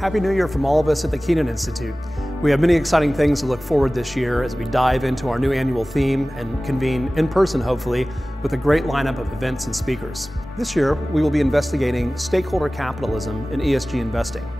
Happy New Year from all of us at the Kenan Institute. We have many exciting things to look forward this year as we dive into our new annual theme and convene in person, hopefully, with a great lineup of events and speakers. This year, we will be investigating stakeholder capitalism in ESG investing.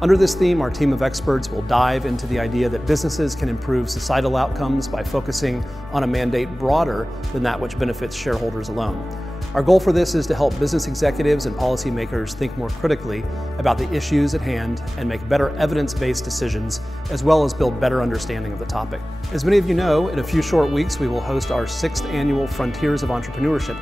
Under this theme, our team of experts will dive into the idea that businesses can improve societal outcomes by focusing on a mandate broader than that which benefits shareholders alone. Our goal for this is to help business executives and policymakers think more critically about the issues at hand and make better evidence-based decisions, as well as build better understanding of the topic. As many of you know, in a few short weeks we will host our sixth annual Frontiers of Entrepreneurship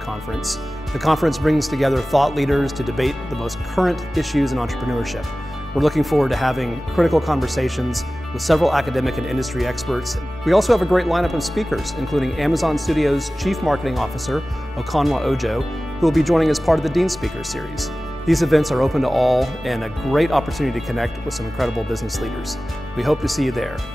Conference. The conference brings together thought leaders to debate the most current issues in entrepreneurship. We're looking forward to having critical conversations with several academic and industry experts. We also have a great lineup of speakers, including Amazon Studios Chief Marketing Officer, Ukonwa Ojo, who will be joining as part of the Dean Speaker Series. These events are open to all and a great opportunity to connect with some incredible business leaders. We hope to see you there.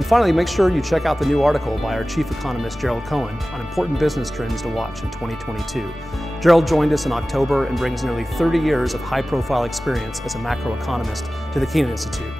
And finally, make sure you check out the new article by our chief economist, Gerald Cohen, on important business trends to watch in 2022. Gerald joined us in October and brings nearly 30 years of high profile experience as a macroeconomist to the Kenan Institute,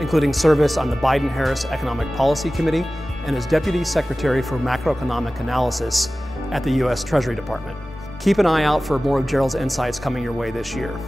including service on the Biden Harris Economic Policy Committee and as Deputy Secretary for Macroeconomic Analysis at the U.S. Treasury Department. Keep an eye out for more of Gerald's insights coming your way this year.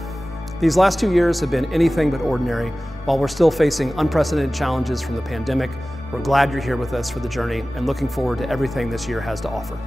These last two years have been anything but ordinary. While we're still facing unprecedented challenges from the pandemic, we're glad you're here with us for the journey and looking forward to everything this year has to offer.